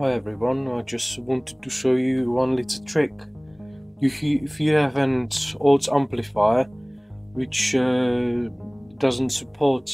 Hi everyone, I just wanted to show you one little trick. If you, have an old amplifier which uh, doesn't support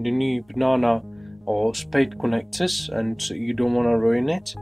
the new banana or spade connectors and you don't want to ruin it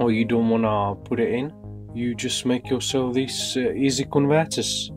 or you don't want to put it in, you just make yourself these uh, easy converters.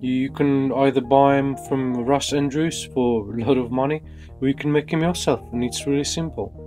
You can either buy them from Russ Andrews for a lot of money or you can make them yourself and it's really simple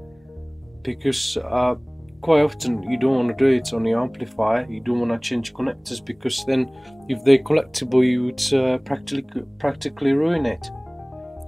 because uh, quite often you don't want to do it on the amplifier you don't want to change connectors because then if they're collectible you would uh, practically practically ruin it.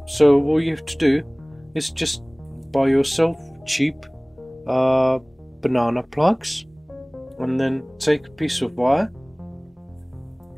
So all you have to do is just buy yourself cheap uh, banana plugs and then take a piece of wire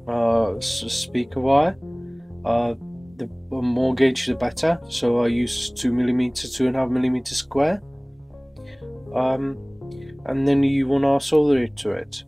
uh, speaker wire uh, the more gauge the better. So I use 2 millimeter 2.5 millimeter square um, and then you want to solder it to it.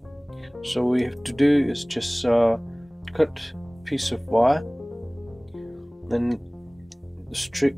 So we have to do is just uh, cut piece of wire then strip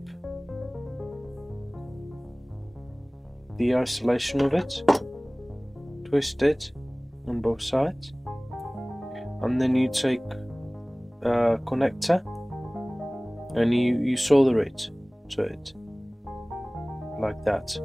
the isolation of it twist it on both sides and then you take a connector and you, you solder it to it like that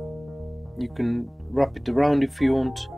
you can wrap it around if you want.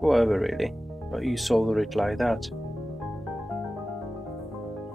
Whatever really. But you solder it like that.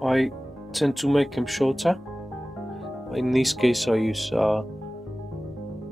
I tend to make them shorter. In this case I use uh,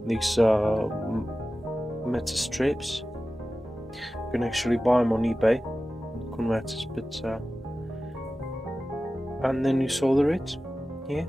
these uh, metal strips. You can actually buy them on eBay. Converters but uh, and then you solder it here.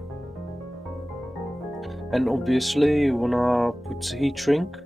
And obviously you wanna put heat shrink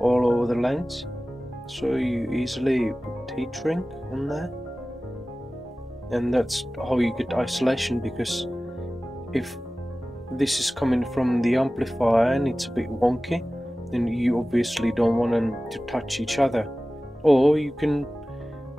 all over the lens so you easily put heat shrink on there. And that's how you get isolation because if this is coming from the amplifier and it's a bit wonky then you obviously don't want them to touch each other. Or you can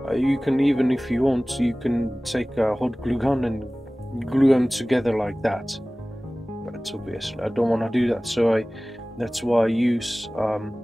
uh, you can even if you want you can take a hot glue gun and glue them together like that. But obviously I don't want to do that so I that's why I use um,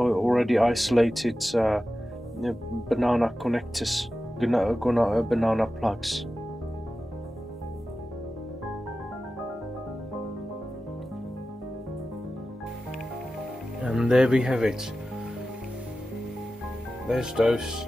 already isolated uh, banana connectors, banana, banana plugs. And there we have it. There's those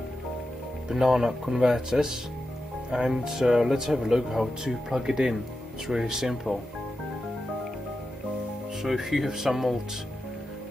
banana converters. And uh, let's have a look how to plug it in. It's really simple. So if you have some old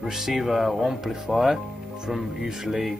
receiver or amplifier from usually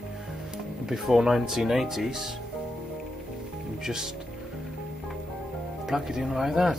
before 1980s you just plug it in like that.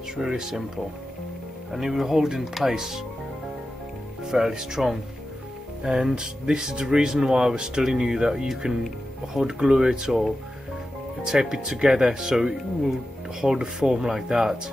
It's really simple. And it will hold in place fairly strong. And this is the reason why I was telling you that you can hot glue it or tape it together so it will hold the form like that.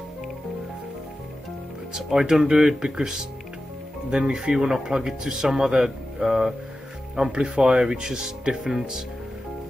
But I don't do it because then if you want to plug it to some other uh, amplifier which is different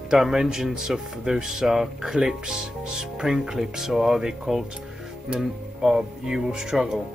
dimensions of those uh, clips spring clips or how they called then uh, you will struggle.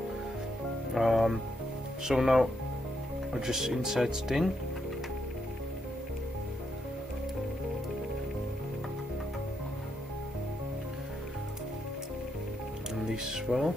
Um, so now I just insert it in these as well.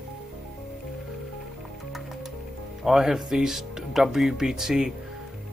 I have these WBT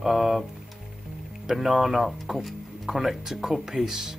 uh, banana cup connector cup piece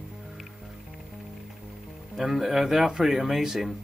and uh, they are pretty amazing.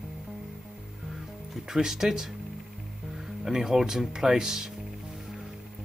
You twist it and it holds in place.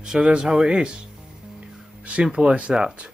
So that's how it is. Simple as that.